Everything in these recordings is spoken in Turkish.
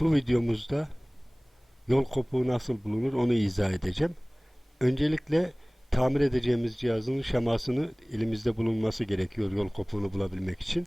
Bu videomuzda yol kopuğu nasıl bulunur onu izah edeceğim. Öncelikle tamir edeceğimiz cihazın şemasını elimizde bulunması gerekiyor yol kopuğunu bulabilmek için.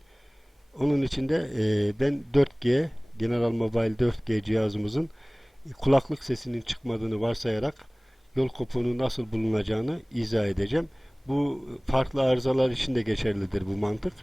Onun için de e, ben 4G General Mobile 4G cihazımızın kulaklık sesinin çıkmadığını varsayarak yol kopuğunun nasıl bulunacağını izah edeceğim. Bu farklı arızalar için de geçerlidir bu mantık.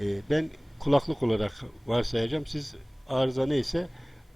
E, ben kulaklık olarak varsayacağım. Siz arıza neyse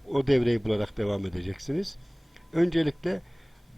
o devreyi bularak devam edeceksiniz. Öncelikle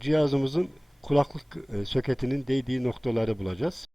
cihazımızın kulaklık e, soketinin değdiği noktaları bulacağız.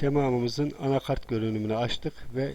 Şemamızın anakart görünümünü açtık ve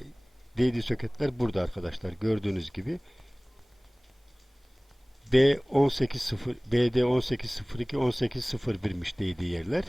değdiği soketler burada arkadaşlar. Gördüğünüz gibi. B180 BD 1802 1801'miş değdiği yerler.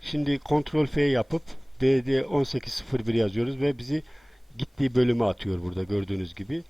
Şimdi kontrol F yapıp BD 1801 yazıyoruz ve bizi gittiği bölüme atıyor burada gördüğünüz gibi.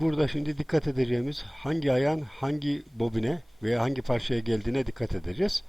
Burada şimdi dikkat edeceğimiz hangi ayağın hangi bobine veya hangi parçaya geldiğine dikkat edeceğiz.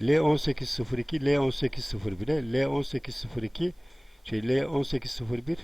L1802, L1801'e, L1802, şey L1801,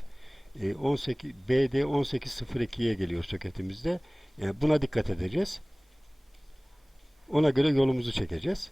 18 BD 1802'ye geliyor soketimizde. Yani buna dikkat edeceğiz. Ona göre yolumuzu çekeceğiz.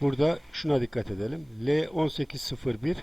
Burada şuna dikkat edelim. L1801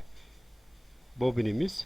bobinimiz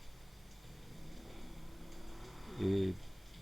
e,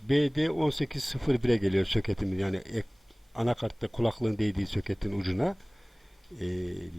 BD1801'e geliyor soketimiz. Yani ek, anakartta kulaklığın değdiği soketin ucuna. E,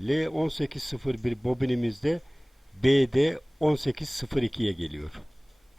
L1801 bobinimizde BD1802'ye geliyor.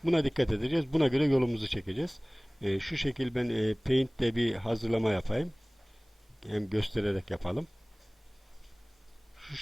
Buna dikkat edeceğiz. Buna göre yolumuzu çekeceğiz. E, şu şekil ben e, Paint'te bir hazırlama yapayım. Hem göstererek yapalım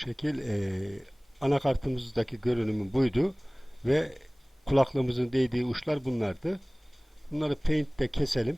şekil e, anakartımızdaki görünümü buydu ve kulaklığımızın değdiği uçlar bunlardı. Bunları Paint'te keselim.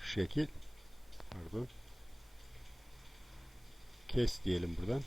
Şu şekil. Pardon. Kes diyelim buradan.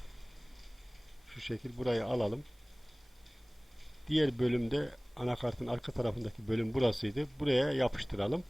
Şu şekil burayı alalım. Diğer bölümde anakartın arka tarafındaki bölüm burasıydı. Buraya yapıştıralım.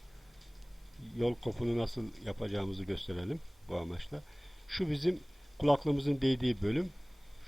Yol kopunu nasıl yapacağımızı gösterelim bu amaçla. Şu bizim kulaklığımızın değdiği bölüm.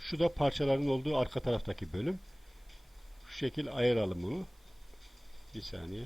Şu da parçaların olduğu arka taraftaki bölüm. Şu şekil ayıralım bunu. Bir saniye.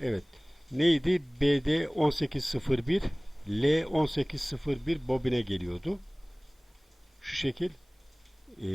Evet. Neydi? BD 1801 L 1801 bobine geliyordu. Şu şekil e,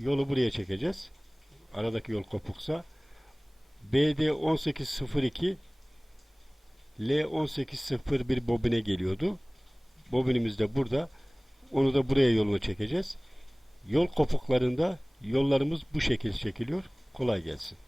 yolu buraya çekeceğiz. Aradaki yol kopuksa BD 1802 L 1801 bobine geliyordu. Bobinimiz de burada. Onu da buraya yolunu çekeceğiz. Yol kopuklarında yollarımız bu şekil çekiliyor. Kolay gelsin.